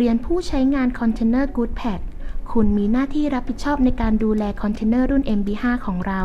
เรียนผู้ใช้งานคอนเทนเนอร์ Goodpack คุณมีหน้าที่รับผิดชอบในการดูแลคอนเทนเนอร์รุ่น MB5 ของเรา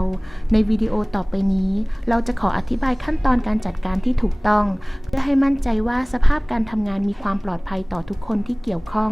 ในวิดีโอต่อไปนี้ เราจะขออธิบายขั้นตอนการจัดการที่ถูกต้อง เพื่อให้มั่นใจว่าสภาพการทำงานมีความปลอดภัยต่อทุกคนที่เกี่ยวข้อง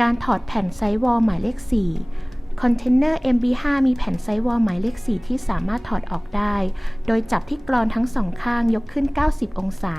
การถอดแผ่นไซวอลหมายเลข 4 คอนเทนเนอร์ MB5 มีแผ่นไซวอลหมายเลข 4 ที่สามารถถอดออกได้ โดยจับที่กรอนทั้งสองข้างยกขึ้น 90 องศา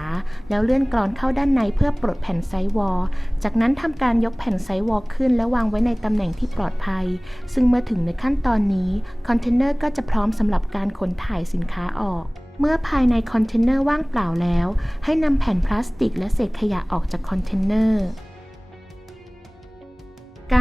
แล้วเลื่อนกรอนเข้าด้านในเพื่อปลดแผ่นไซวอล จากนั้นทำการยกแผ่นไซวอลขึ้น และวางไว้ในตำแหน่งที่ปลอดภัย ซึ่งเมื่อถึงในขั้นตอนนี้คอนเทนเนอร์ก็จะพร้อมสำหรับการขนถ่ายสินค้าออกเมื่อภายในคอนเทนเนอร์ว่างเปล่าแล้ว ให้นำแผ่นพลาสติกและเศษขยะออกจากคอนเทนเนอร์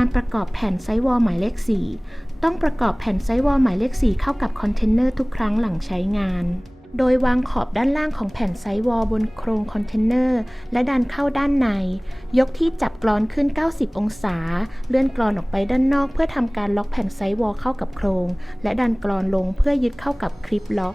การประกอบแผ่นไซวอลหมายเลข 4 ต้องประกอบแผ่นไซวอลหมายเลข 4 เข้ากับคอนเทนเนอร์ทุกครั้งหลังใช้งาน โดยวางขอบด้านล่างของแผ่นไซวอลบนโครงคอนเทนเนอร์และดันเข้าด้านใน ยกที่จับกรอนขึ้น 90 องศา เลื่อนกรอนออกไปด้านนอก เพื่อทำการล็อกแผ่นไซวอลเข้ากับโครง และดันกรอนลงเพื่อยึดเข้ากับคลิปล็อก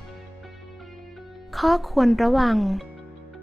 ข้อควรระวัง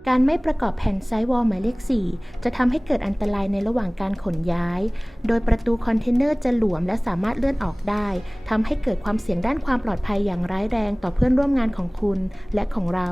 การไม่ประกอบแผ่นไซส์วอลหมายเลข 4 จะทำให้เกิดอันตรายในระหว่างการขนย้าย โดยประตูคอนเทนเนอร์จะหลวมและสามารถเลื่อนออกได้ทำให้เกิดความเสี่ยงด้านความปลอดภัยอย่างร้ายแรงต่อเพื่อนร่วมงานของคุณและของเรา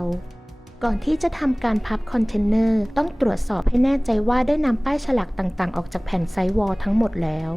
ก่อนที่จะทำการพับคอนเทนเนอร์ ต้องตรวจสอบให้แน่ใจว่าได้นำป้ายฉลากต่างๆ ออกจากแผ่นไซส์วอลทั้งหมดแล้ว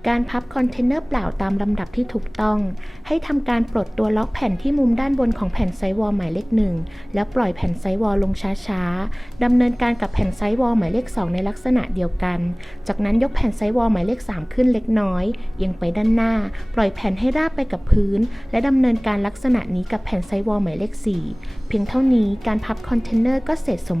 การพับคอนเทนเนอร์เปล่าตามลำดับที่ถูกต้อง ให้ทำการปลดตัวล็อกแผ่นที่มุมด้านบนของแผ่นไซวอลหมายเลขหนึ่งแล้วปล่อยแผ่นไซวอลลงช้าๆดำเนินการกับแผ่นไซวอลหมายเลข 2 ในลักษณะเดียวกัน จากนั้นยกแผ่นไซวอลหมายเลข 3 ขึ้นเล็กน้อยเอียงไปด้านหน้า ปล่อยแผ่นให้ราบไปกับพื้น และดำเนินการลักษณะนี้กับแผ่นไซวอลหมายเลข 4 เพียงเท่านี้การพับคอนเทนเนอร์ก็เสร็จสม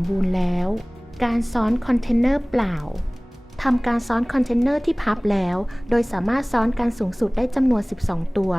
บูรณ์แล้ว การซ้อนคอนเทนเนอร์เปล่า ทำการซ้อนคอนเทนเนอร์ที่พับแล้ว โดยสามารถซ้อนการสูงสุดได้จำนวน 12 ตัว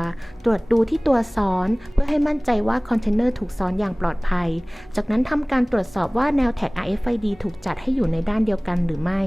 ตรวจดูที่ตัวซ้อน เพื่อให้มั่นใจว่าคอนเทนเนอร์ถูกซ้อนอย่างปลอดภัย จากนั้นทำการตรวจสอบว่าแนวแท็ก RFID ถูกจัดให้อยู่ในด้านเดียวกันหรือไม่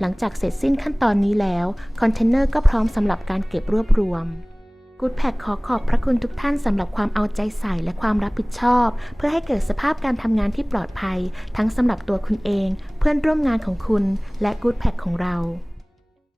หลังจากเสร็จสิ้นขั้นตอนนี้แล้ว คอนเทนเนอร์ก็พร้อมสำหรับการเก็บรวบรวม Goodpack ขอขอบพระคุณทุกท่านสำหรับความเอาใจใส่และความรับผิดชอบ เพื่อให้เกิดสภาพการทำงานที่ปลอดภัย ทั้งสำหรับตัวคุณเอง เพื่อนร่วมงานของคุณ และ Goodpack ของเรา